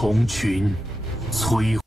虫群摧毁。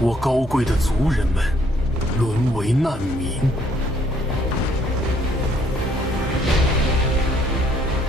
我高贵的族人们沦为难民，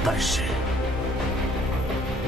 但是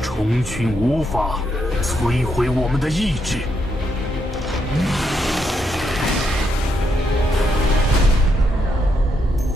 虫群无法摧毁我们的意志，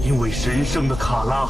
因为神圣的卡拉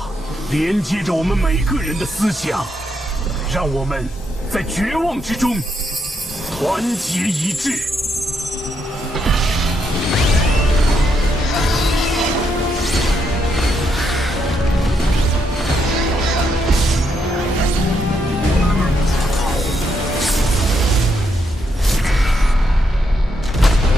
连接着我们每个人的思想，让我们在绝望之中团结一致。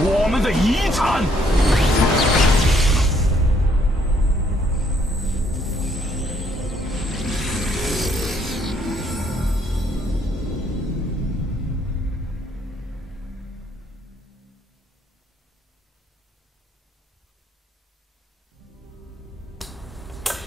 我们的遗产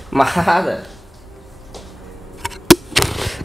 妈的！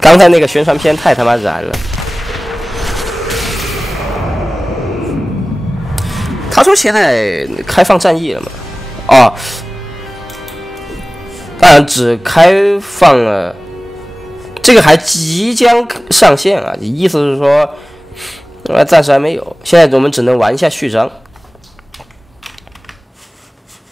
刚才那个宣传片太他妈燃了。他说现在开放战役了嘛？啊，当然只开放了，这个还即将上线啊！意思是说，呃，暂时还没有，现在我们只能玩一下序章。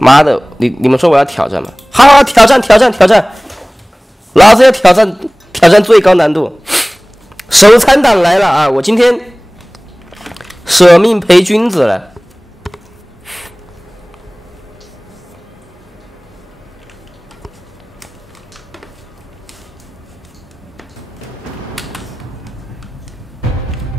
妈的，你你们说我要挑战吗？好，挑战挑战挑战，老子要挑战挑战最高难度，手残党来了啊！我今天舍命陪君子了。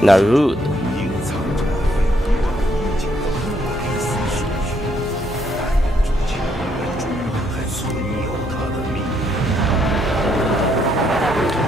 纳鲁德！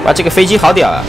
哇，这个飞机好屌啊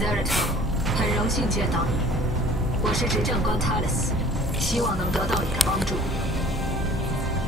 zero 很荣幸见到你，我是执政官 Talos，希望能得到你的帮助。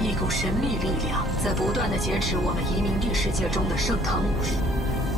一股神秘力量在不断的劫持我们移民地世界中的盛唐武术。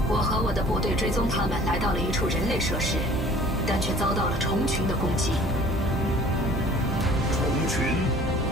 我和我的部队追踪他们来到了一处人类设施，但却遭到了虫群的攻击。虫群，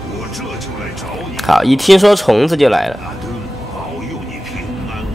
我这就来找你。好，一听说虫子就来了。阿顿，保佑你平安。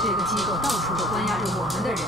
这个机构到处都关押着我们的人，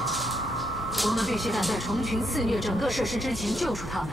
我们必须赶在虫群肆虐整个设施之前救出他们。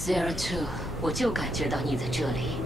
Zero Two，我就感觉到你在这里。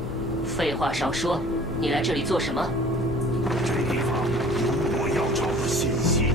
废话少说，你来这里做什么？这地方有我要找的信息，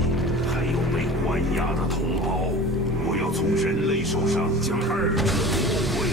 还有被关押的同胞。我要从人类手上将二者夺回。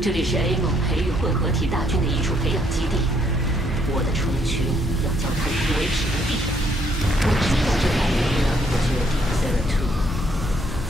这里是 A 梦培育混合体大军的一处培养基地，我的虫群要将它夷为平地。我知道这改变了你的决定，Zero Two，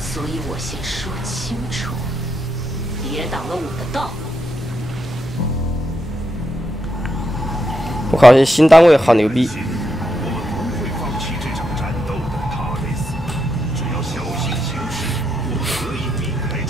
所以我先说清楚，别挡了我的道。我靠，这新单位好牛逼！放弃这场战斗的。只要小心行事，我们可以避开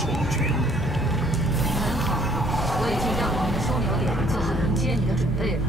我已经调动你的点，做好迎接你的准备了。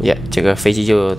耶，这个飞机就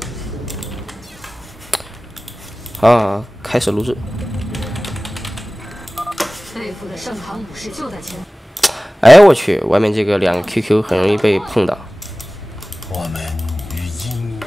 啊，开始录制。对付的盛唐武士就在前。哎，我去，外面这个两个 QQ 很容易被碰到。我们已经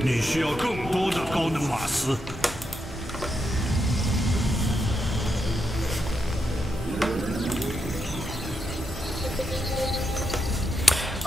你需要更多的高能瓦斯。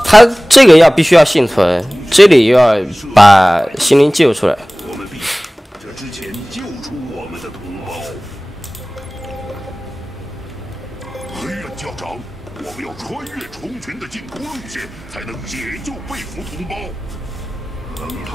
他这个要必须要幸存，这里又要把心灵救出来。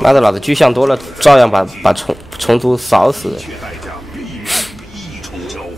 妈的，老子巨像多了，照样把把虫虫族扫死。切代价避免与异虫交火。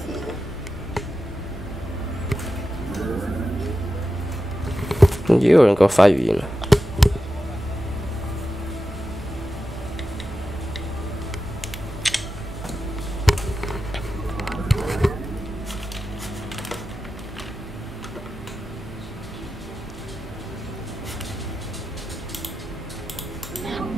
又有人给我发语音了。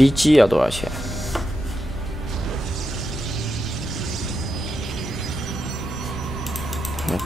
BG 要多少钱？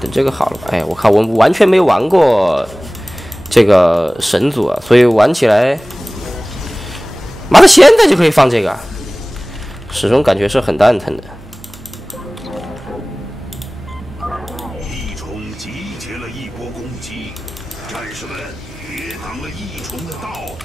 等这个好了吧？哎，我靠，我完全没玩过这个神族啊，所以玩起来，妈的，现在就可以放这个，始终感觉是很蛋疼的。异虫集结了一波攻击，战士们别挡了异虫的道。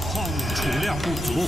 矿物储量不足，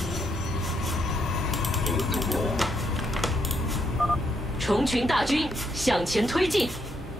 虫群大军向前推进，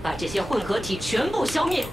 把这些混合体全部消灭。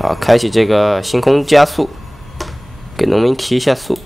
好，开启这个星空加速，给农民提一下速。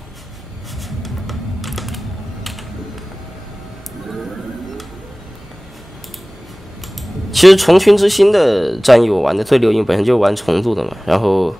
其实虫群之心的战役我玩的最溜，因为本身就玩虫族的嘛。然后，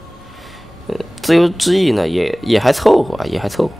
呃，自由之翼呢也也还凑合啊，也还凑合。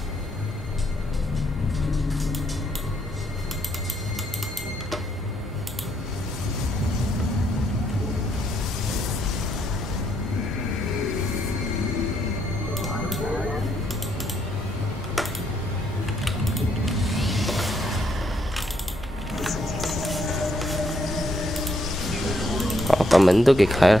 把门都给开了。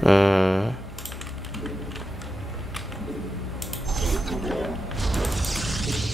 嗯。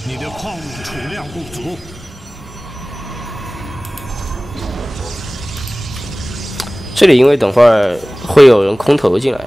你的矿物储量不足。这里因为等会儿会有人空投进来，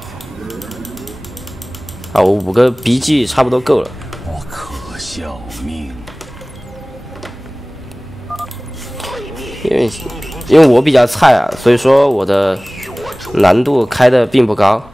啊，我五个 BG 差不多够了。我可笑命。因为因为我比较菜啊，所以说我的难度开的并不高。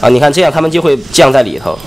啊，你看这样他们就会降在里头。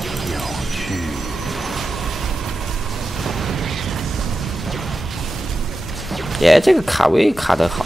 耶，这个卡位卡的好。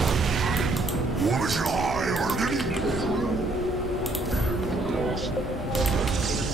我们是海尔的力量。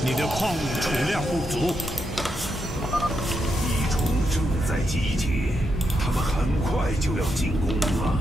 你的矿物储量不足。异虫正在集结，他们很快就要进攻了。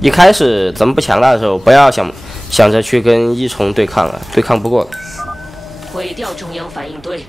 一开始咱们不强大的时候，不要想想着去跟异虫对抗了，对抗不过的。毁掉中央反应堆。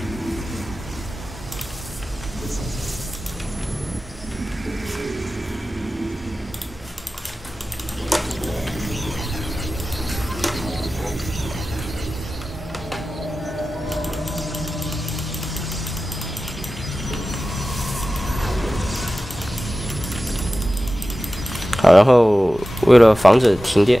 好，然后为了防止停电，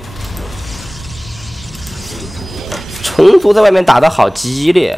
虫族在外面打的好激烈。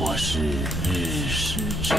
我是日食之。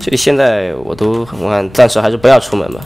这里现在我都我看暂时还是不要出门吧，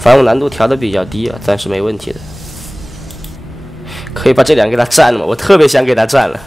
反正我难度调的比较低啊，暂时没问题的。可以把这两个给他占了吗？我特别想给他占了。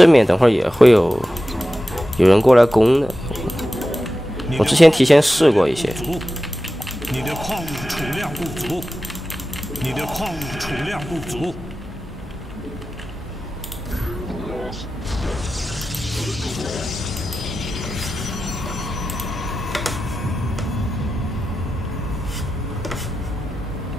正面等会儿也会有有人过来攻的，我之前提前试过一些。你的矿物储量不足。你的矿物储量不足。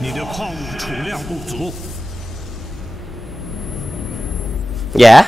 你的矿物储量不足。耶、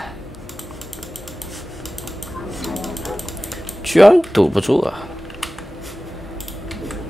居然堵不住啊！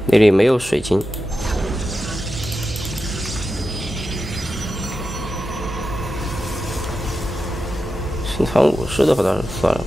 那里没有水晶。心藏武士的话倒是算了。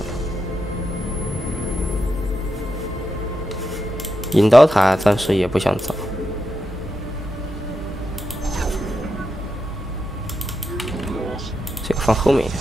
引导塔暂时也不想找。这个放后面一点。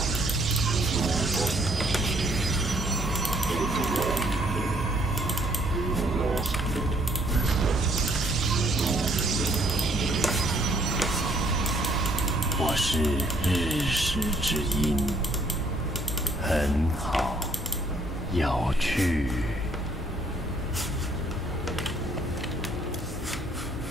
我是日食之音。很好，要去。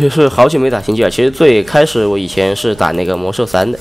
就是好久没打星际了。其实最开始我以前是打那个魔兽三的，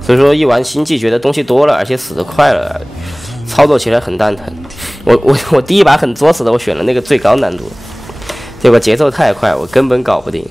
所以说一玩星际觉得东西多了，而且死的快了，操作起来很蛋疼。我我我第一把很作死的，我选了那个最高难度，结果节奏太快，我根本搞不定。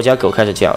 我家狗开始叫。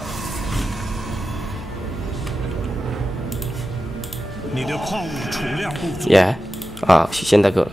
你的矿物储量不足。耶、啊，现在够了。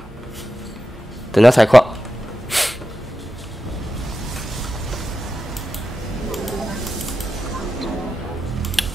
等它采矿。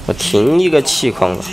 我停一个气矿吧。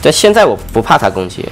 但现在我不怕它攻击，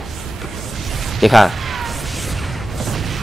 你看，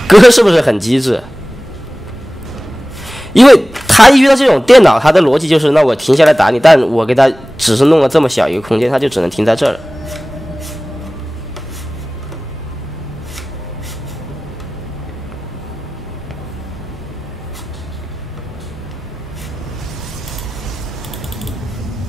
哥是不是很机智？因为他一遇到这种电脑，他的逻辑就是，那我停下来打你，但我给他只是弄了这么小一个空间，他就只能停在这儿了。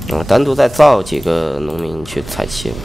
我单独再造几个农民去采气吧，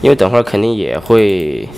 因为等会儿肯定也会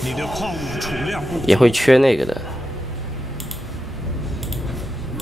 也会缺那个的。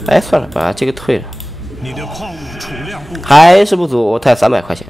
哎，算了，把这个退了，你的矿物储量不还是不足，我才三百块钱。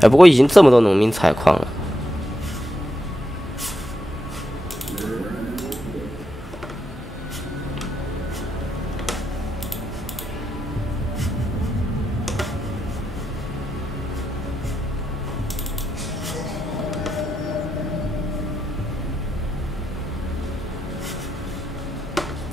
哎，不过已经这么多农民采矿了。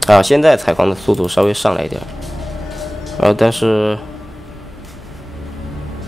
啊，现在采矿的速度稍微上来一点呃，啊，但是，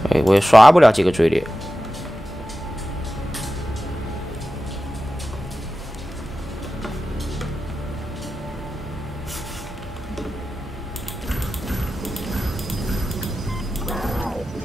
哎，我也刷不了几个追猎。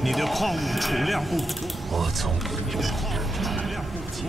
你的矿物储量不足，我从你的矿物储量不足。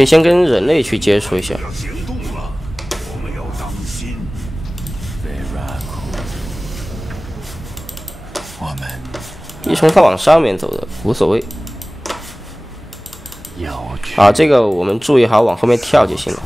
可以先跟人类去接触一下。行动了，我们要当心。我们一从他往上面走的无所谓啊，这个我们注意好往后面跳就行了。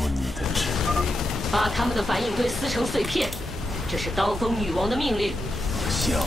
把他们的反应堆撕成碎片，这是刀锋女王的命令。笑，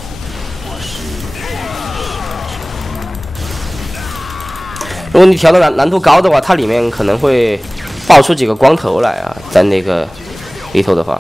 如果你调的难难度高的话，它里面可能会爆出几个光头来啊，在那个里头的话，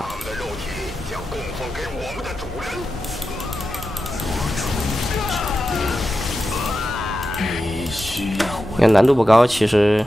你需要我你看难度不高，其实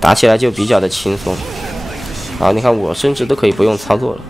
打起来就比较的轻松。啊，你看我甚至都可以不用操作了。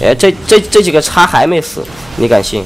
哎，这这这几个叉还没死，你敢信？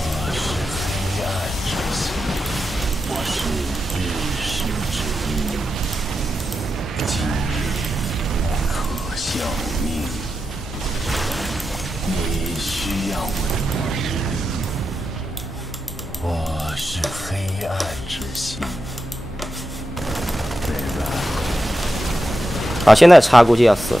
现在叉估计要死了。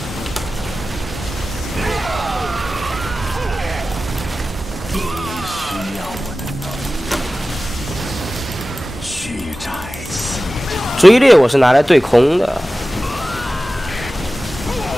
追猎我是拿来对空的，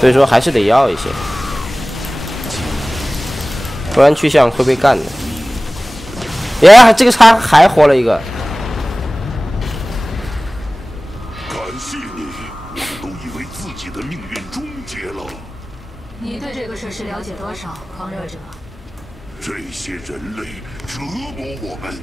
所以说还是得要一些，不然去向会被干的。耶，这个叉还活了一个，这个设施了解多少，狂热者？这些人类折磨我们，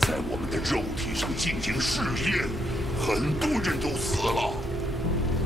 在我们的肉体上进行试验，很多人都死了。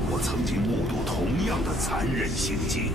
我曾经目睹同样的残忍行径，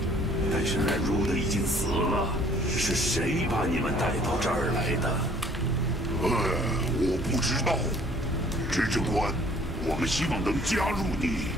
但是那如的已经死了。是谁把你们带到这儿来的？呃，我不知道。执政官，我们希望能加入你，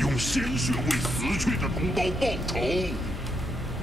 用鲜血为死去的同胞报仇。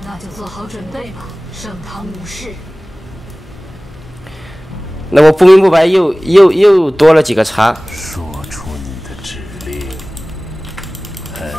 那就做好准备吧，盛唐武士。那我不明不白又，又又多了几个叉。说出你的指令。很。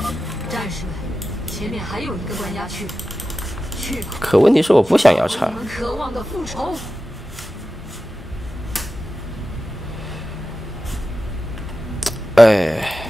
战士们，前面还有一个关押区，去吧。可问题是我不想要叉。你们渴望的复仇。哎。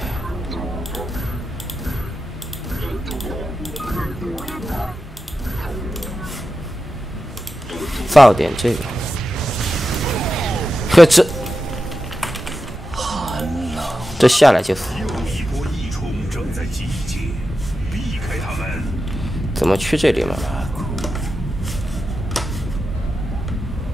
造点这个，呵这这下来就死。有一波异虫正在集结，避开他们。怎么去这里嘛？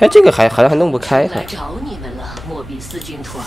哎，这个还好像还弄不开它来。找你们了，莫比斯军团。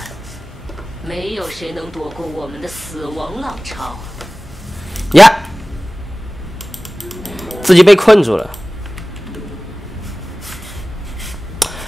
没有谁能躲过我们的死亡浪潮。呀，自己被困住了。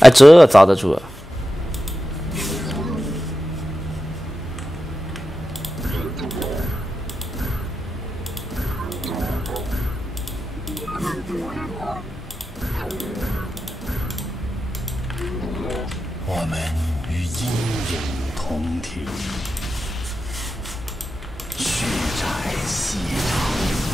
哎，这遭得住啊？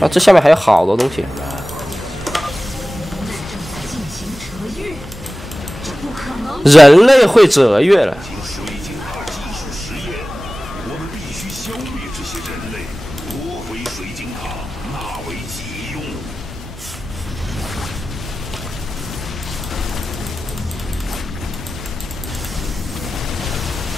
啊，这下面还有好多东西。人类会折月了。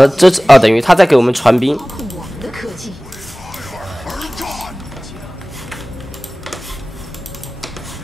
好的，这啊等于他在给我们传兵包。括我们的科技。而战，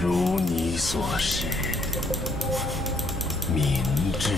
如你所示，明智。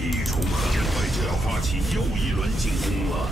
异虫很快就要发起又一轮进攻了。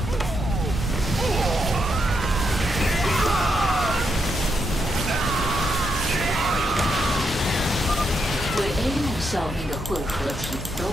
为 A 梦效力的混合体都，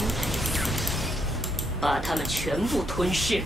把他们全部吞噬。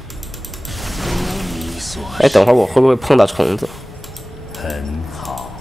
哎，等会儿我会不会碰到虫子？很好。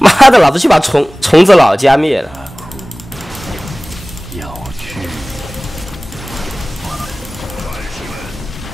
妈的，老子去把虫虫子老家灭了。要去，战士们，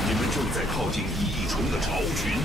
你们正在靠近异虫的巢群，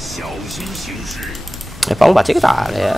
小心行事。哎，帮我把这个打了呀！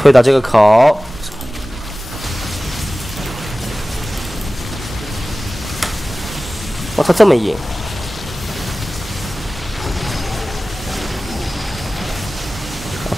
推到这个口。我操，这么硬！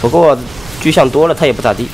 不过巨像多了，他也不咋地。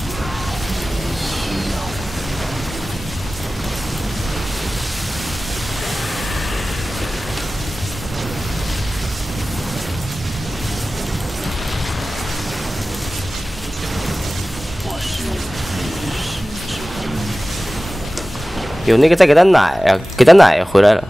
有那个在给他奶啊，给他奶回来了。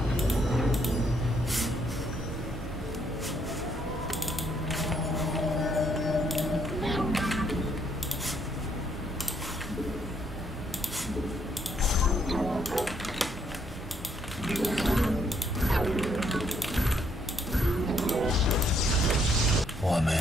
我们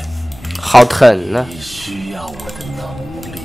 好疼呢。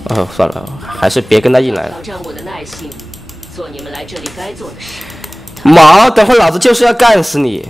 哦，算了，还是别跟他硬来了。挑战我的耐性，做你们来这里该做的事。毛，等会儿老子就是要干死你！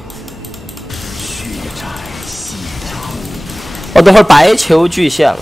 我等会儿白球巨像。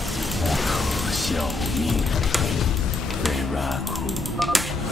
效命。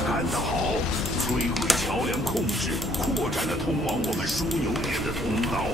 干得好！摧毁桥梁控制，扩展了通往我们枢纽点的通道。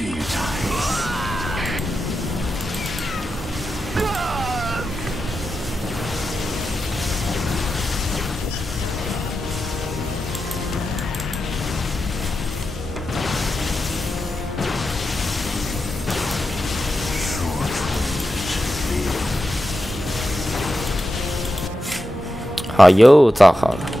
好，又造好了。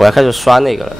我要开始刷那个了。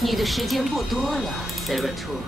你的时间不多了，Sarah Two。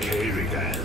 Kerrigan，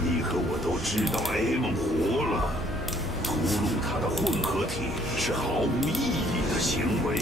你和我都知道梦活了，屠戮他的混合体是毫无意义的行为。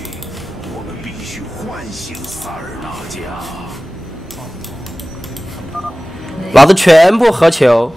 我们必须唤醒萨尔纳加。老子全部合球。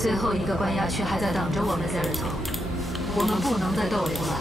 最后一个关押区还在等着我们 Zerato，我们不能再逗留了。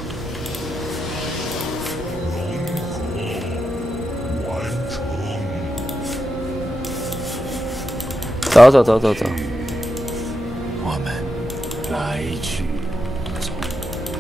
走走走走走。我们来去。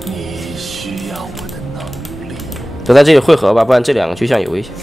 你需要我的能力。都在这里汇合吧，不然这两个就像有危险。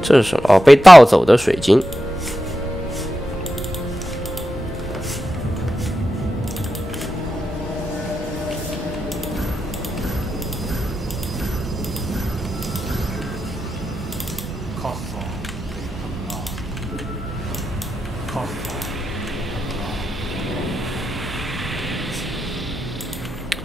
这是什么？哦，被盗走的水晶。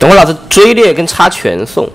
等会老子追猎跟插拳送，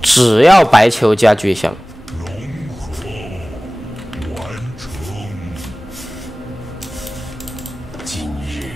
只要白球加巨响。今日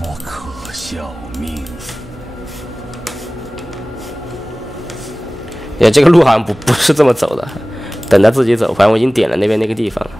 我可效命。哎，这个路好像不不是这么走的，等他自己走。反正我已经点了那边那个地方了。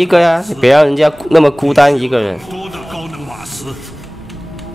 一个呀！你别让人家那么孤单一个人。多的高能瓦斯。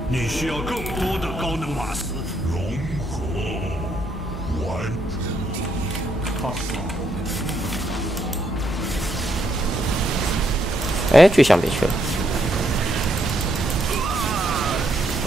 你需要更多的高能瓦斯。融合完哎，巨象别去了，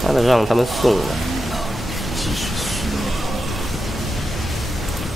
妈的，让他们送了。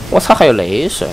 我操，还有雷神！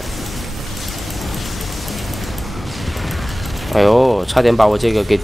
哎呦，差点把我这个给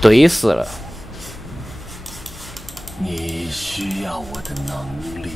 怼死了。你需要我的能力。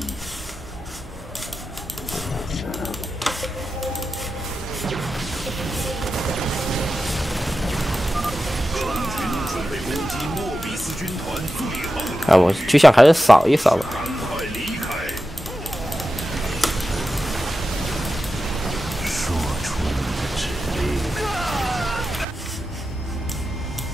啊，我就想还是扫一扫吧。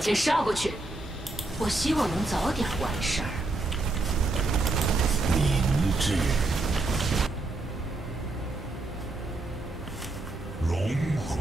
向前杀过去，我希望能早点完事儿。明智。融合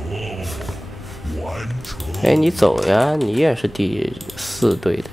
完成。哎，你走呀，你也是第四队的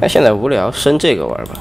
那现在无聊，升这个玩吧，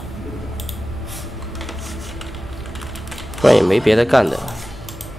不然也没别的干的。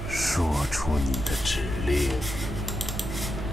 说出你的指令。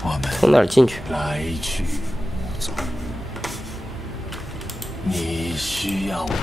我们从哪儿进去？来去无踪。你需要我的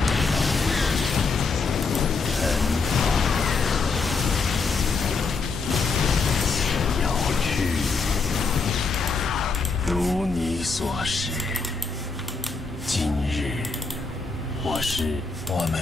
要去，如你所示。今日，我是我们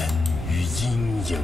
与阴影，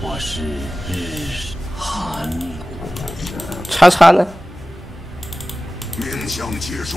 我是日寒叉叉呢？面向结束。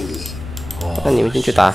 那你们先去打。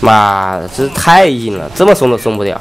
妈的，这太硬了，这么松都松不掉。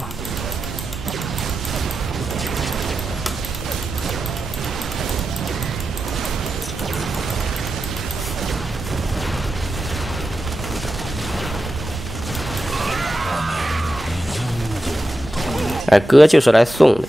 哎，哥就是来送的。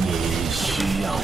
你需要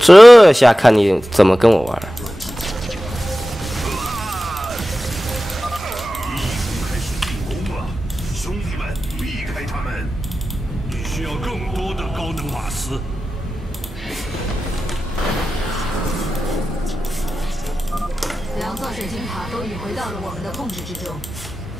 这下看你怎么跟我玩避开他们！你需要更多的高能瓦斯。两座水晶塔都已回到了我们的控制之中，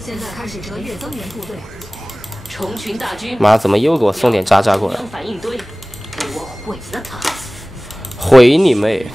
现在开始折越增援部队。虫群大军，妈，怎么又给我送点渣渣过来？相反应堆，给我毁了他！毁你妹！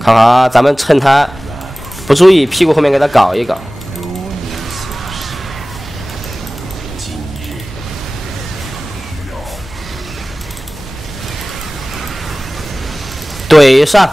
看看啊，咱们趁他不注意，屁股后面给他搞一搞。怼上，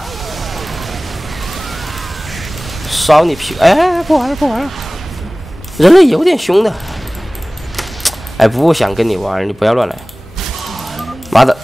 烧你屁股！哎，不玩了，不玩了。人类有点凶的，哎，不想跟你玩，你不要乱来。妈的，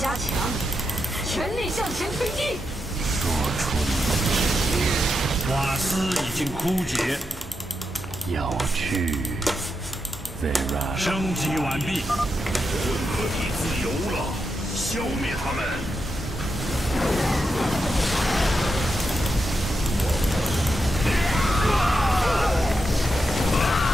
加强，全力向前推进。瓦斯已经枯竭，要去 Vera 升级完毕。混合体自由了，消灭他们！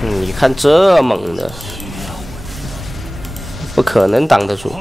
嗯你看这猛的，不可能挡得住。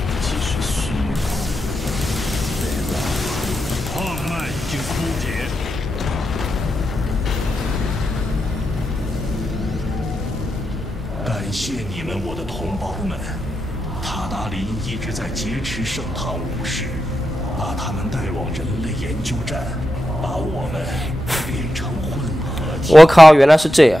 我靠，原来是这样。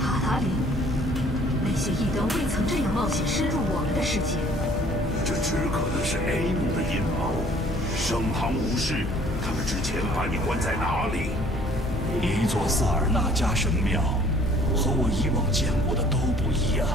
塔达林，那些异端未曾这样冒险深入我们的世界。这只可能是 A 姆的阴谋。圣堂武士，他们之前把你关在哪里？一座萨尔纳加神庙，和我以往见过的都不一样，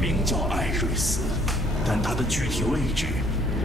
名叫艾瑞斯，但它的具体位置，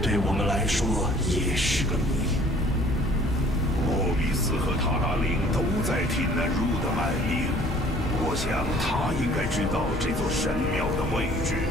对我们来说也是个谜。和塔拉林都在替那入的卖命，我想他应该知道这座神庙的位置。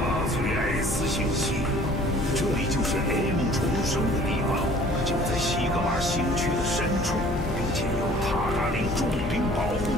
阿崔艾斯星系，这里就是 M 重生的地方，就在西格玛星区的深处，并且有塔达林重兵保护。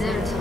Zerto，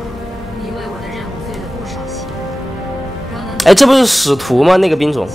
你为我的任务费了不少心。哎，这不是使徒吗？那个兵种。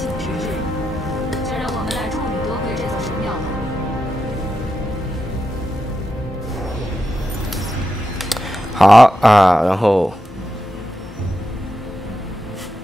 好啊，然后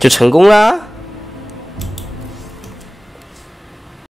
就成功啦。